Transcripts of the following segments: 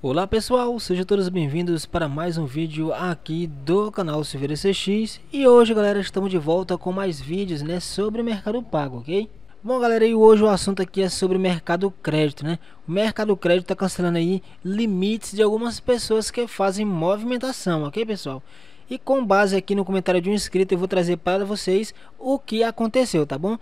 Olá pessoal, sejam todos bem-vindos para mais um vídeo aqui do canal Silveira CX E hoje galera, estamos de volta com mais vídeos né, sobre o Mercado Pago, ok? Bom galera, e hoje o assunto aqui é sobre o Mercado Crédito, né? O Mercado Crédito está cancelando aí limites de algumas pessoas que fazem movimentação, ok pessoal? E com base aqui no comentário de um inscrito eu vou trazer para vocês o que aconteceu, tá bom?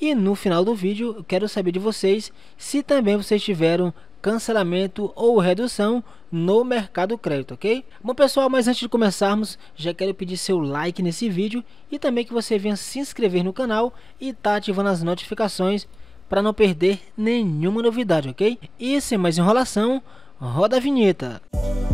E no final do vídeo eu quero saber de vocês se também vocês tiveram cancelamento ou redução no mercado crédito, ok? Bom pessoal, mas antes de começarmos, já quero pedir seu like nesse vídeo e também que você venha se inscrever no canal e tá ativando as notificações para não perder nenhuma novidade, ok? E sem mais enrolação, roda a vinheta. Música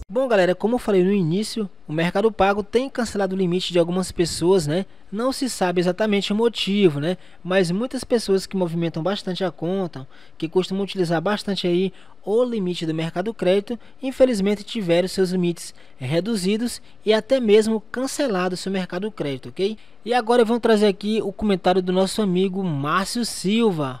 Bom galera, como eu falei no início, o Mercado Pago tem cancelado o limite de algumas pessoas, né? Não se sabe exatamente o motivo, né? Mas muitas pessoas que movimentam bastante a conta, que costumam utilizar bastante aí o limite do Mercado Crédito, infelizmente tiveram seus limites reduzidos e até mesmo cancelado seu Mercado Crédito, ok? E agora vamos trazer aqui o comentário do nosso amigo Márcio Silva.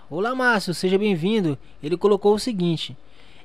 Olá Márcio, seja bem-vindo. Ele colocou o seguinte...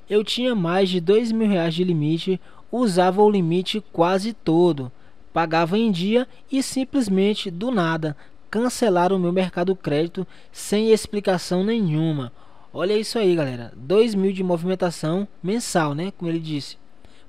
Eu tinha mais de dois mil reais de limite usava o limite quase todo, pagava em dia e simplesmente do nada cancelaram o meu mercado crédito sem explicação nenhuma. Olha isso aí, galera. 2 mil de movimentação mensal, né? Como ele disse.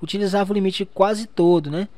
Utilizava o limite quase todo, né?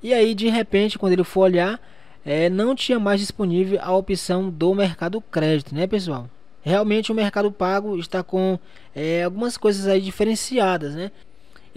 E aí, de repente, quando ele for olhar, é, não tinha mais disponível a opção do mercado crédito, né, pessoal? Realmente o mercado pago está com é, algumas coisas aí diferenciadas, né?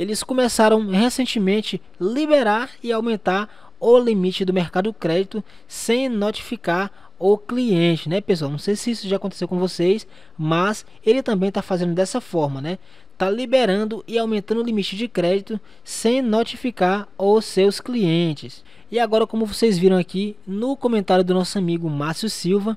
Eles começaram recentemente liberar e aumentar o limite do mercado crédito sem notificar o cliente, né, pessoal? Não sei se isso já aconteceu com vocês, mas ele também está fazendo dessa forma, né? Está liberando e aumentando o limite de crédito sem notificar os seus clientes. E agora, como vocês viram aqui no comentário do nosso amigo Márcio Silva,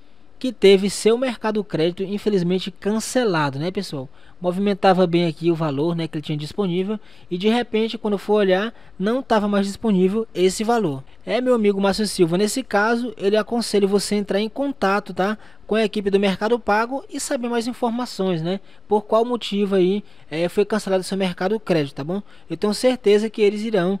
que teve seu mercado crédito infelizmente cancelado, né, pessoal? Movimentava bem aqui o valor, né, que ele tinha disponível e de repente, quando for olhar, não estava mais disponível esse valor. É, meu amigo Márcio Silva, nesse caso, ele aconselha você entrar em contato, tá, com a equipe do Mercado Pago e saber mais informações, né? Por qual motivo aí é, foi cancelado seu mercado crédito, tá bom? Eu tenho certeza que eles irão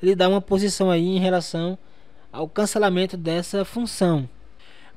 lhe dar uma posição aí em relação ao cancelamento dessa função.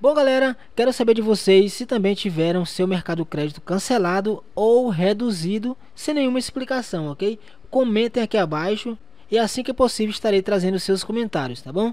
Bom galera, quero saber de vocês se também tiveram seu mercado crédito cancelado ou reduzido sem nenhuma explicação, ok? Comentem aqui abaixo e assim que possível estarei trazendo seus comentários, tá bom?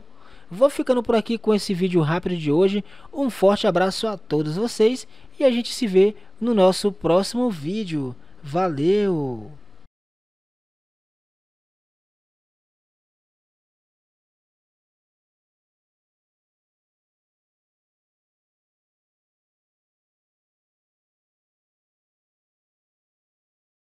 Vou ficando por aqui com esse vídeo rápido de hoje. Um forte abraço a todos vocês e a gente se vê no nosso próximo vídeo. Valeu!